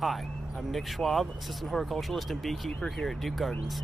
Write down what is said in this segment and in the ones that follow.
Hi, I'm Nick Schwab, Assistant Horticulturalist and Beekeeper here at Duke Gardens.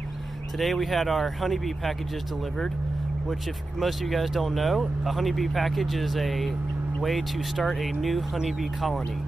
Today we had our honeybee packages delivered, which, if most of you guys don't know, a honeybee package is a way to start a new honeybee colony.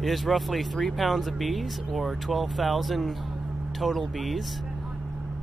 It is roughly three pounds of bees or 12,000 total bees.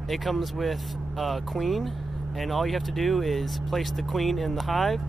It comes with a queen, and all you have to do is place the queen in the hive,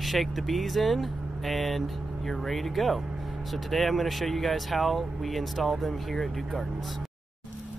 shake the bees in, and you're ready to go. So today I'm going to show you guys how we install them here at Duke Gardens.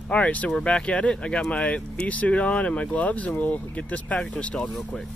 Alright, so we're back at it. I got my bee suit on and my gloves and we'll get this package installed real quick.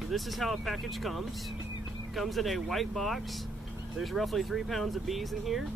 So this is how a package comes. It comes in a white box. There's roughly three pounds of bees in here.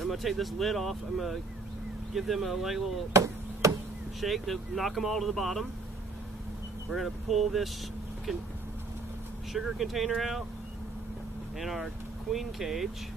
I'm going to take this lid off. I'm going to give them a light little shake to knock them all to the bottom. We're going to pull this con sugar container out and our queen cage.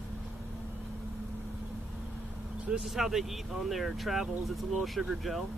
So this is how they eat on their travels. It's a little sugar gel.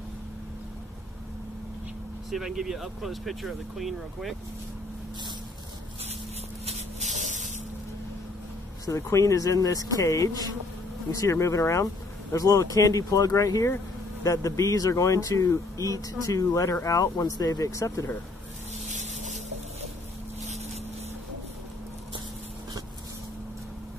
See if I can give you an up close picture of the queen real quick. So the queen is in this cage. You see her moving around. There's a little candy plug right here that the bees are going to eat to let her out once they've accepted her.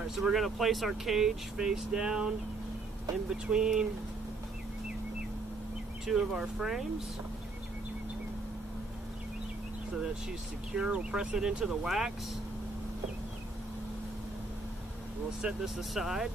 All right, so we're gonna place our cage face down in between two of our frames so that she's secure. We'll press it into the wax. We'll set this aside.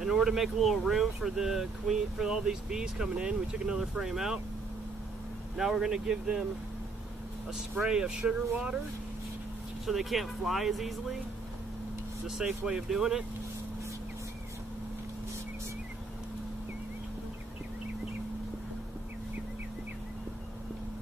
In order to make a little room for the queen, for all these bees coming in, we took another frame out. Now we're going to give them a spray of sugar water so they can't fly as easily. A safe way of doing it.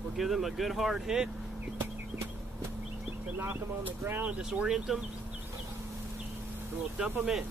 We'll give them a good hard hit to knock them on the ground and disorient them. And we'll dump them in.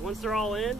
Once they're all in,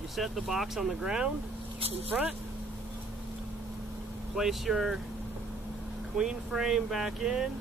you set the box on the ground in front. Place your queen frame back in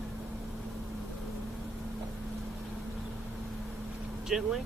gently.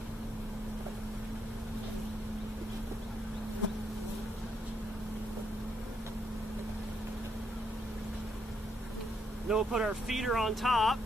Then we'll put our feeder on top.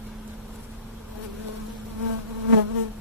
And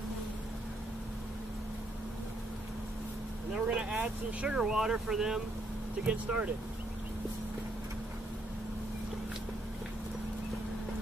then we're going to add some sugar water for them to get started.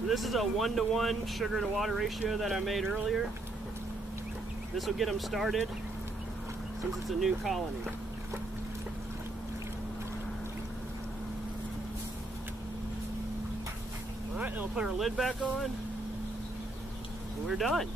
This is a one-to-one -one sugar to water ratio that I made earlier. This will get them started since it's a new colony. Alright, and we'll put our lid back on. We're done.